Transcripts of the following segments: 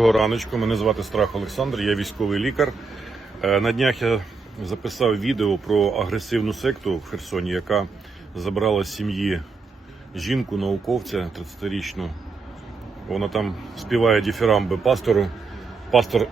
Доброго раночку, мене звати Страх Олександр, я військовий лікар. Е, На днях я записав відео про агресивну секту в Херсоні, яка забрала з сім'ї жінку, науковця 30-річну. Вона там співає діфірамби пастору. Пастор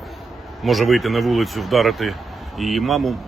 може вийти на вулицю, вдарити її маму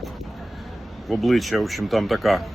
в обличчя. В общем, там така.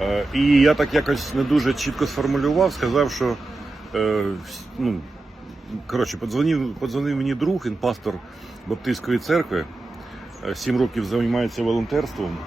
Е, І я так якось не дуже чітко сформулював, сказав, що е, ну, Коротше, подзвонив, подзвонив мені друг, він пастор Баптистської церкви. Е, Сім років займається волонтерством.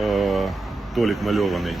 Е, Толік мальований.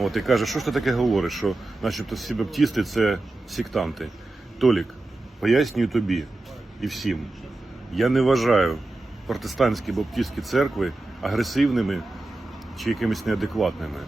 От, і каже, що ж ти таке говориш, що начебто всі баптісти це сектанти. Толік, пояснюю тобі і всім. Я не вважаю протестантські баптистські церкви агресивними чи якимись неадекватними.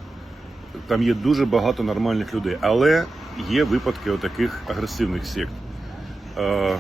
Там є дуже багато нормальних людей, але є випадки отаких агресивних сект. Е,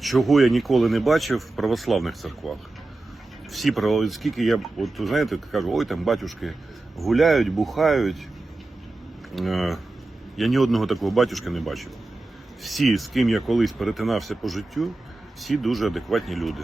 чого я ніколи не бачив в православних церквах. Всі право- скільки я, от знаєте, кажу, ой, там батюшки гуляють, бухають. Е, я ні одного такого батюшка не бачив. Всі, з ким я колись перетинався по життю, всі дуже адекватні люди.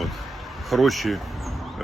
От. Хороші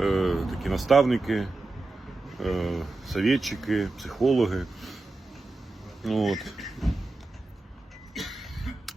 е, такі наставники, советчики, психологи. Ну, От.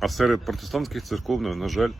А серед протестантських церков, на на жаль,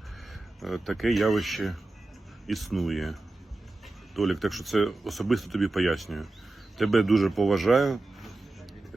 е, таке явище існує. Толік, так що це особисто тобі пояснюю. Тебе дуже поважаю,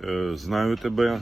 е, знаю тебе,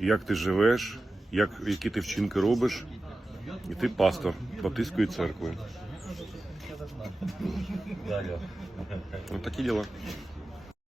як ти живеш, як, які ти вчинки робиш. І ти пастор Баптистської церкви. Ось такі діла.